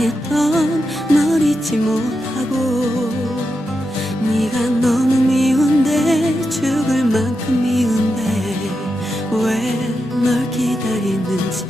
사랑했던 널 잊지 못하고 네가 너무 미운데 죽을 만큼 미운데 왜 널 기다리는지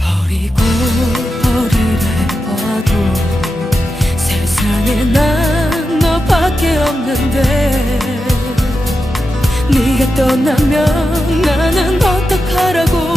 버리고 버리래 봐도 세상에 난 너밖에 없는데 네가 떠나면 나는 어떡하라고?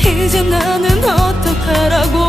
이제 나는 어떡하라고?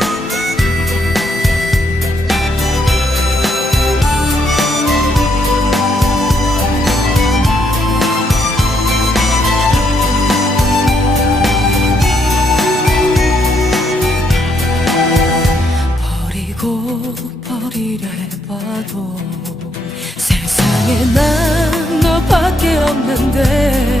세상에 난 너밖에 없는데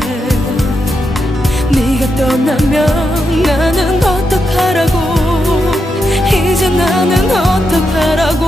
네가 떠나면 나는 어떡하라고? 이제 나는 어떡하라고?